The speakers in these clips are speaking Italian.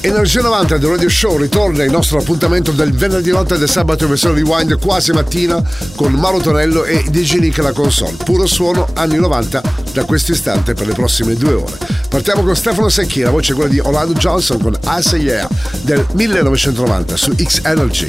Energia 90 del Radio Show ritorna il nostro appuntamento del venerdì notte del sabato in versione rewind quasi mattina con Mauro Tonello e DJ Nick alla console. Puro suono anni 90 da questo istante per le prossime due ore. Partiamo con Stefano Secchi, la voce è quella di Orlando Johnson con I Say Yeah del 1990 su X Energy.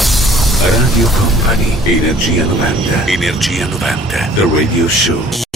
Radio Company. Energia 90. Energia 90. The Radio Show.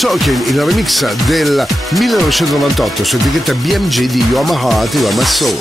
Talking, il remix del 1998 su etichetta BMG di You Are My Heart, You Are My Soul.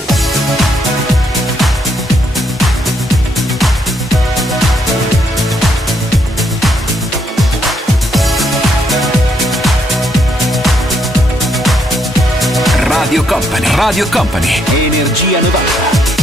Radio Company, Radio Company, Energia 90.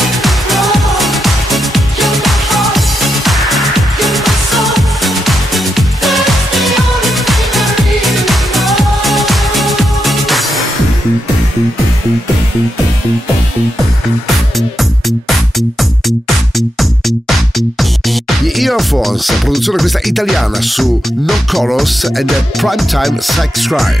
and the primetime sex crime.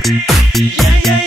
Yeah, yeah.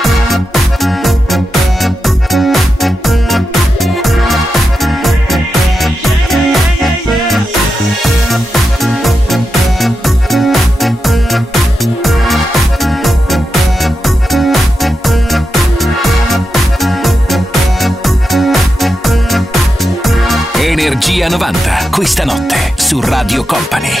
90, questa notte su Radio Company.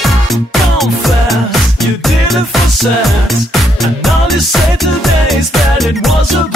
Confess, you did it for sex. And all you say today is that it was a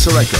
Selector.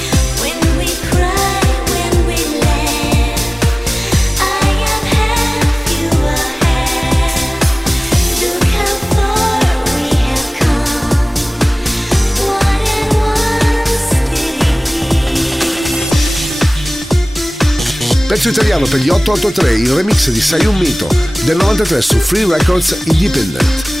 italiano per gli 883, il remix di Sei un mito del 93 su Free Records Independent.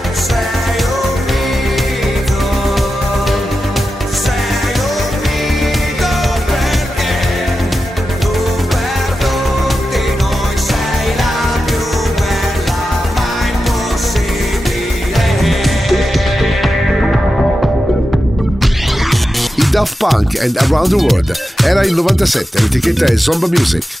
and Around the World. Era il 97, l'etichetta è Zomba Music.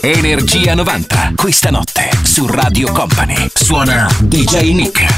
Energia 90, questa notte su Radio Company. Suona DJ Nick.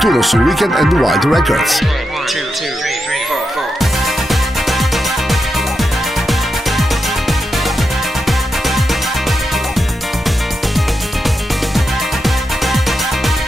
21 su Weekend and Wild Records.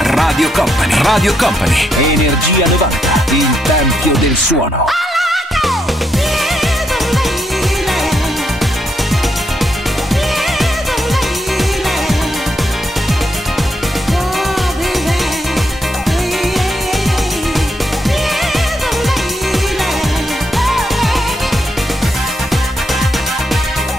Radio Company, Radio Company, Energia 90, il tempio del suono.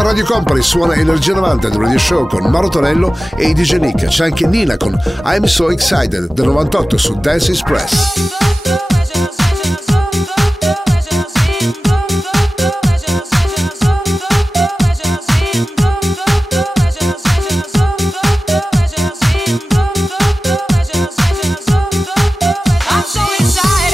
a Radio Company suona Energia 90 del Radio Show con Maro Tonello e i DJ Nick. C'è anche Nina con I'm So Excited del 98 su Dance Express.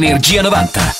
Energia 90.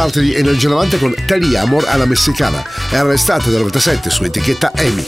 parte di Energia 90 con Teddy Amor alla messicana. È arrestata dal 97 su etichetta EMI.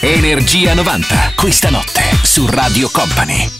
Energia 90, questa notte su Radio Company.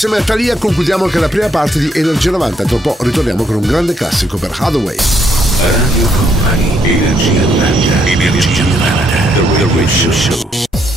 Insieme a Talia concludiamo anche la prima parte di Energia 90. dopo ritorniamo con un grande classico per Hathaway. Radio Company, Energia 90, Energia 90, The Radio Show.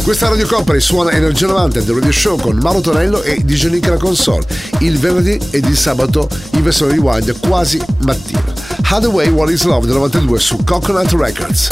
Questa Radio Company suona Energia 90 The Radio Show con Mauro Tonello e DJ Nick la console il venerdì ed il sabato in versione rewind quasi mattina. Hathaway What is Love del 92 su Coconut Records.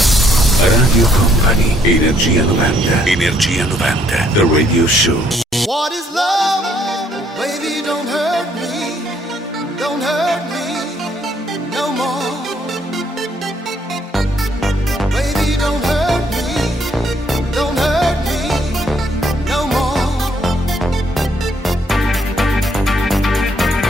Radio Company Energia 90 Energia 90 The Radio Show What is Love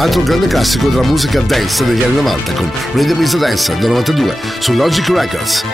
altro grande classico della musica dance degli anni 90 con Rhythm is a Dance del 92 su Logic Records.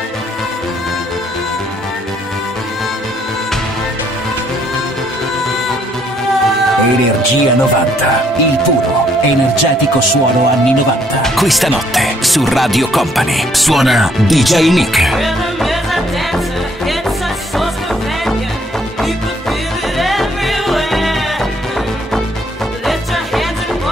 Energia 90, il puro, energetico suono anni 90. Questa notte su Radio Company suona DJ Nick.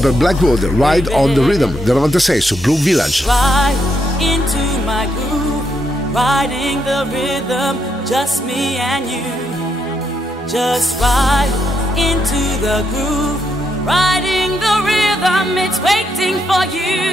Weber Blackwood, Ride on the Rhythm del 96 su Blue Village. riding the rhythm, just me and you. Just ride into the groove, riding the rhythm, it's waiting for you.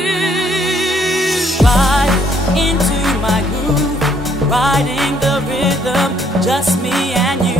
Ride into my groove, riding the rhythm, just me and you.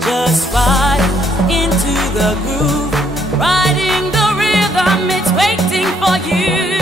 Just ride into the groove. Riding the rhythm, it's waiting for you.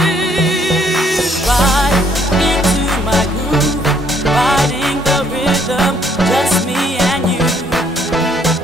Ride into my groove, riding the rhythm, just me and you.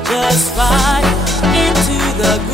Just ride into the.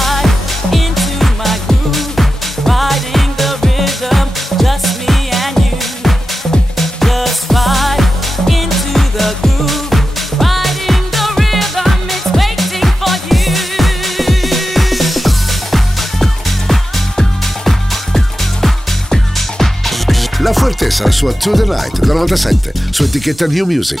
Sua To The Night del 97 su etichetta New Music.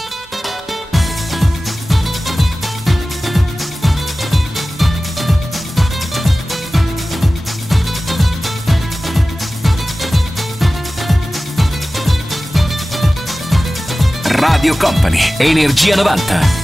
Radio Company, Energia 90.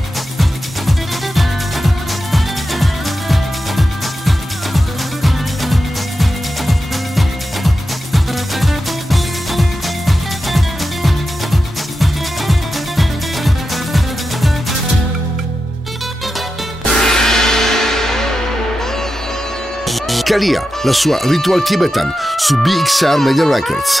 La sua Ritual Tibetan su BXR Media Records.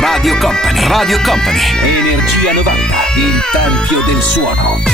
Radio Company, Radio Company, Energia 90, il tempio del suono.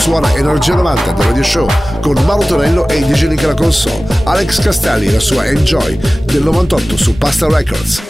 Suona Energia 90 del Radio Show con Mauro Tonello e DJ Nick alla console. Alex Castelli, la sua Enjoy del 98 su Pasta Records.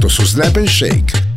pubblicato su Snap and Shake.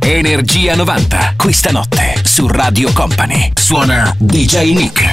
Energia 90, questa notte su Radio Company. Suona DJ Nick.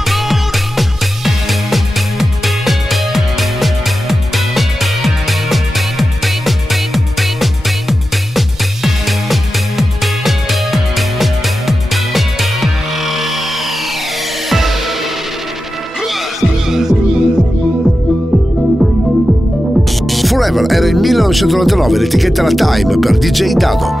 la Time per DJ Dado.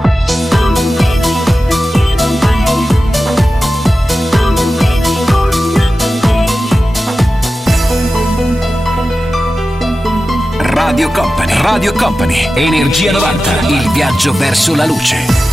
Radio Company, Radio Company, Energia 90, il viaggio verso la luce.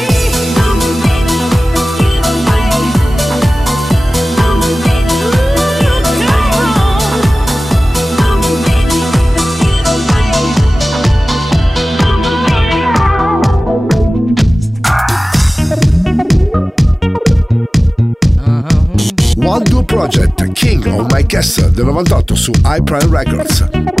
Project King of My Castle del 98 su iPrime Records.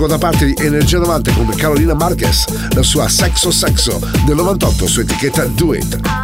seconda parte di Energia 90 con Carolina Marquez, la sua Sexo Sexo del 98 su etichetta Do It.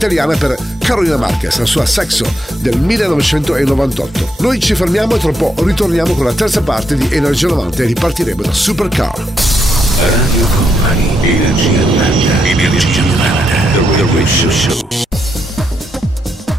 Italiana per Carolina Marquez, la sua Sexo del 1998. Noi ci fermiamo e tra un po' ritorniamo con la terza parte di Energia 90 e ripartiremo da Supercar. Radio Company, Energia 90, Energia 90, The Radio Show.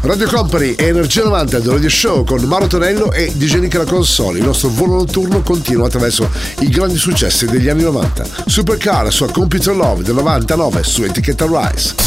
Radio Company e Energia 90 del Radio Show con Mauro Tonello e DJ Nick alla console. Il nostro volo notturno continua attraverso i grandi successi degli anni 90. Supercar, la sua Computer Love del 99 su etichetta Rise.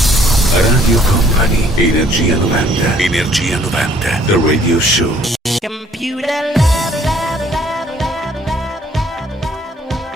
Radio Company, Energia 90, Energia 90, The Radio Show. Computer love. lab, lab, lab, lab, lab, lab.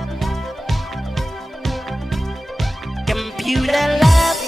Computer love,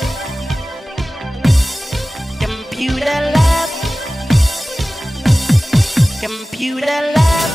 Computer love, Computer love,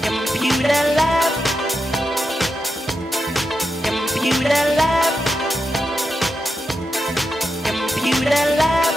Computer lab. Computer lab. Computer love.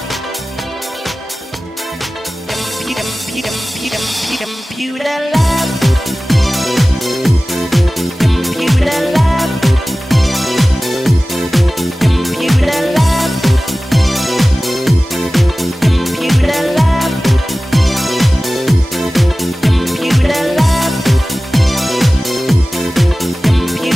Computer love.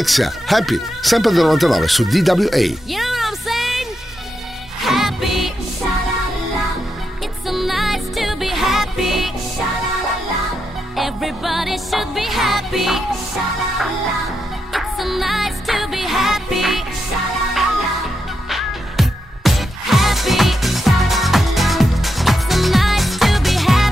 Alexia, Happy, sempre del 99 su DWA. You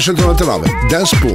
1999, Dance Pool.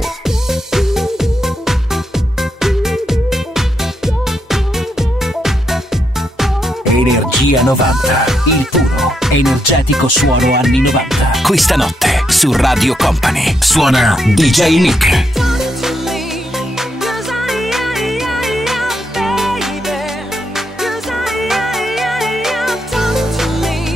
Energia 90, il puro, energetico suono anni 90. Questa notte su Radio Company suona DJ Nick.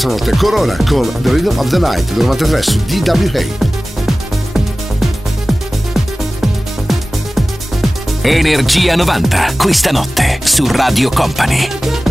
Questa notte, Corona con The Rhythm of the Night del 93 su DWA. Energia 90, questa notte su Radio Company.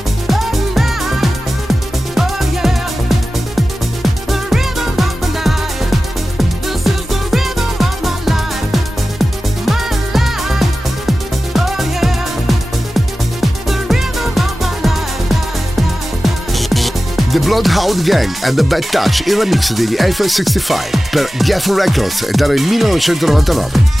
Gang and the Bad Touch in remix degli Eiffel 65 per Geffen Records e dal 1999.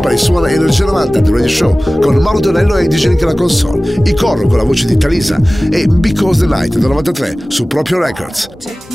scopre e suona Energia 90 The Radio Show con Mauro Tonello e DJ Link alla console, i corro con la voce di Talisa e Because the Night del 93 su proprio Records.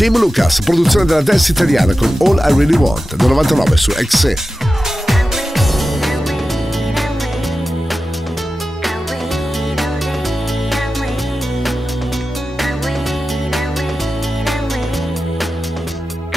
Jim Lucas, produzione della dance italiana con All I Really Want del 99 su XE.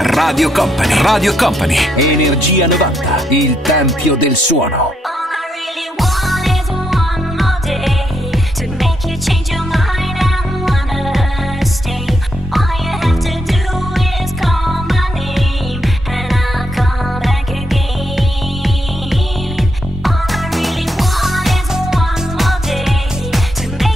Radio Company, Radio Company, Energia 90, il tempio del suono.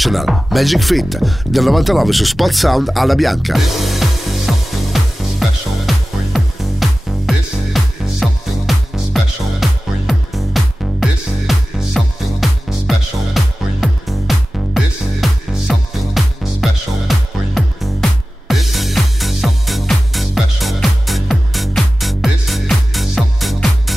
Professional, Magic Fit, del 99 su Spot Sound alla Bianca.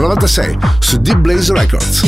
96 su Deep Blaze Records.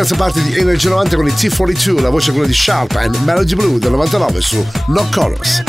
terza parte di Energy 90 con i T42, la voce quella di Sharp and Melody Blue del 99 su No Colors.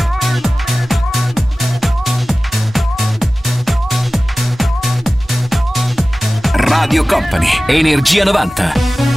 Radio Company, Energia 90.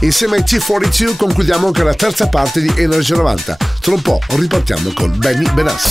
Insieme ai T42 concludiamo anche la terza parte di Energia 90. Tra un po' ripartiamo con Benny Benassi.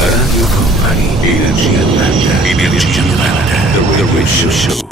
Radio Company, Energia 90, Energia 90, The Radio Show.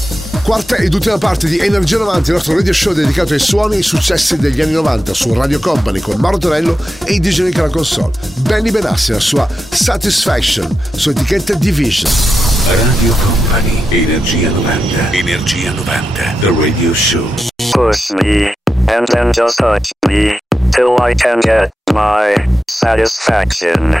Quarta ed ultima parte di Energia 90, il nostro radio show dedicato ai suoni e ai successi degli anni 90 su Radio Company con Mauro Tonello e i DJ Nick alla console. Benny Benassi, la sua Satisfaction, su etichetta Division. Radio Company, Energia 90, Energia 90, The Radio Show. Push me, and then just touch me, till I can get my satisfaction.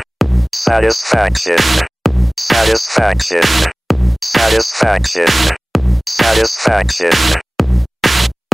Satisfaction. Satisfaction. Satisfaction. Satisfaction.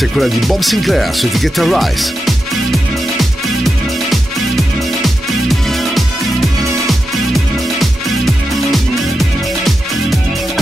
Remix è quella di Bob Sinclair su etichetta Rise.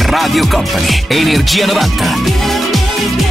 Radio Company, Energia 90.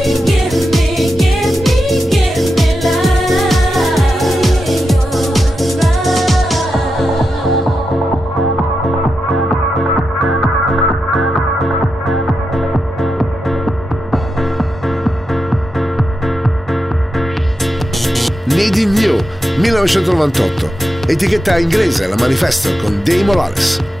1998, etichetta inglese la manifesto con Dave Morales.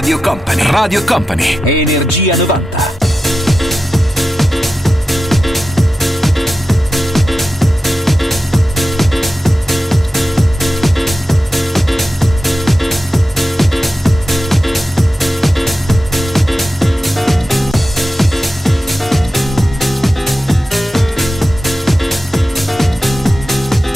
Radio Company. Radio Company. Energia 90.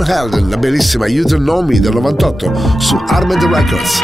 Van Helden, la bellissima You Nomi del 98 su Armed Records.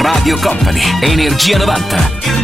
Radio Company, Energia 90.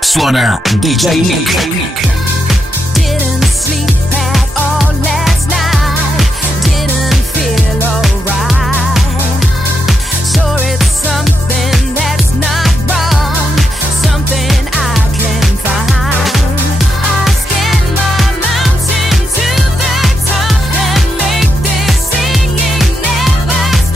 Suona DJ Nick.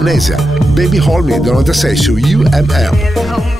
Amnesia, Baby Hold Me durante a session UMM.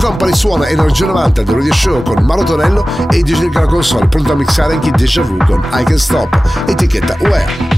Company suona Energia 90 del Radio Show con Maro Tonello e DJ Nick alla console, pronto a mixare anche Deja Vu con I Can Stop, etichetta UE.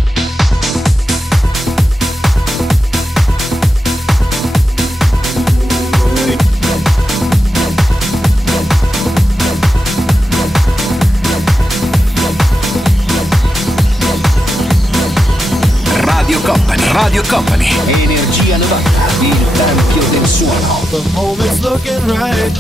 Radio Company, Energia 90, il tempio del suono. The moment's looking right.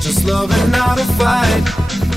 Just loving not a fight.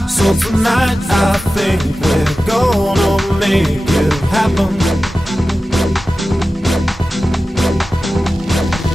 So tonight I think we're gonna make it happen.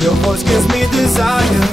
Your voice gives me desire.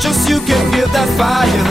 Just you can give that fire.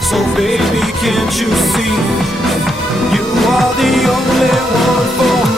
So baby, can't you see? You are the only one for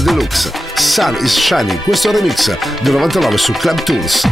Star Deluxe. Sun is Shining, questo è un remix del 99 su Club Tools.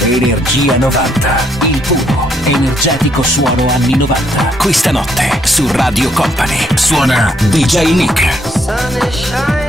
Energia 90, il puro, energetico suono anni 90. Questa notte su Radio Company suona DJ Nick. sun is shining,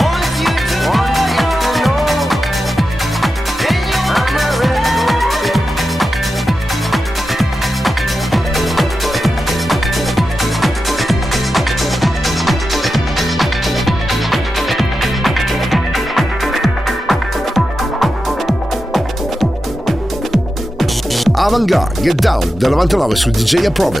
Avantgarde, Get Down del 99 su DJ Approve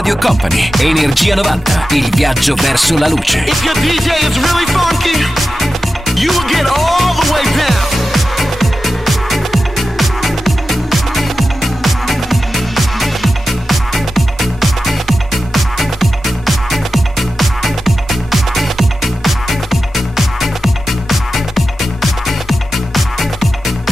Radio Company, Energia 90, il viaggio verso la luce. If your DJ is really funky, you will get all the way down.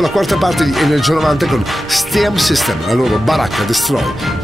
Concludiamo la quarta parte di Energia 90 con STEM System, la loro Baracca Destroy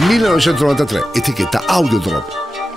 1993, etichetta Audiodrop.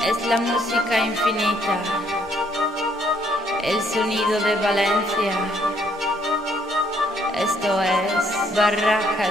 Es la música infinita, el sonido de Valencia. Esto es Barraca,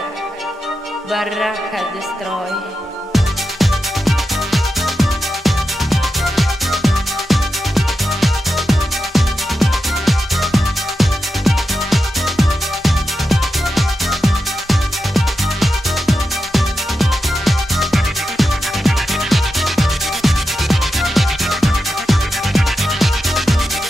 Barraca Destroy.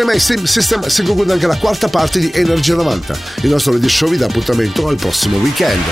Insieme ai Steam System si conclude anche la quarta parte di Energia 90. Il nostro radio show vi dà appuntamento al prossimo weekend.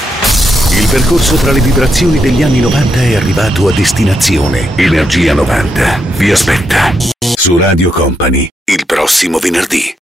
Il percorso tra le vibrazioni degli anni 90 è arrivato a destinazione. Energia 90 vi aspetta su Radio Company il prossimo venerdì.